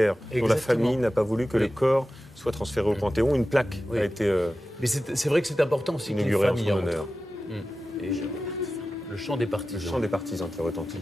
dont la famille n'a pas voulu que Oui. le corps soit transféré au Panthéon. Une plaque Oui. a été euh, Mais c'est vrai que c'est important aussi qu'une inaugurée en famille son honneur. Et le chant des Le partisans. chant des partisans qui retentit.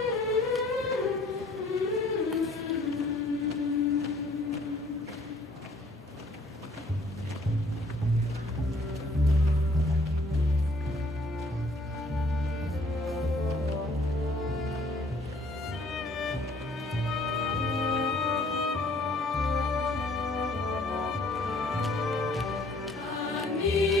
You.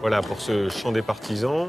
Voilà pour ce chant des partisans,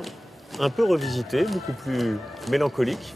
un peu revisité, beaucoup plus mélancolique,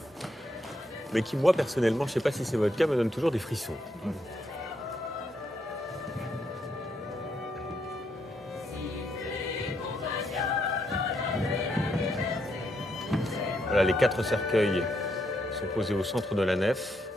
mais qui, moi, personnellement, je ne sais pas si c'est votre cas, me donne toujours des frissons. Voilà, les quatre cercueils sont posés au centre de la nef.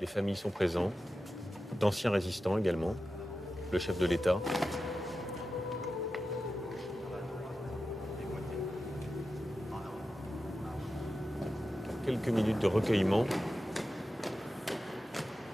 Les familles sont présentes, d'anciens résistants également, le chef de l'État. Quelques minutes de recueillement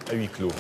à huis clos.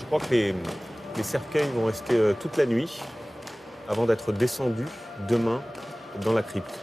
Je crois que les, cercueils vont rester euh, toute la nuit avant d'être descendus demain dans la crypte.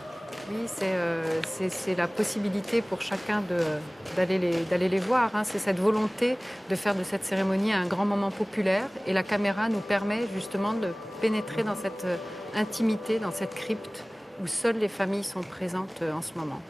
Oui, c'est euh, la possibilité pour chacun de- d'aller les, d'aller les voir. hein. C'est cette volonté de faire de cette cérémonie un grand moment populaire. Et la caméra nous permet justement de pénétrer dans cette euh, intimité, dans cette crypte où seules les familles sont présentes euh, en ce moment.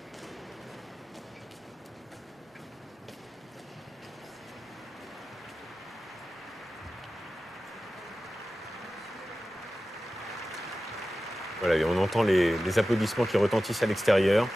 Voilà, et on entend les, les applaudissements qui retentissent à l'extérieur,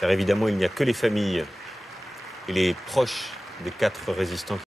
car évidemment, il n'y a que les familles et les proches des quatre résistants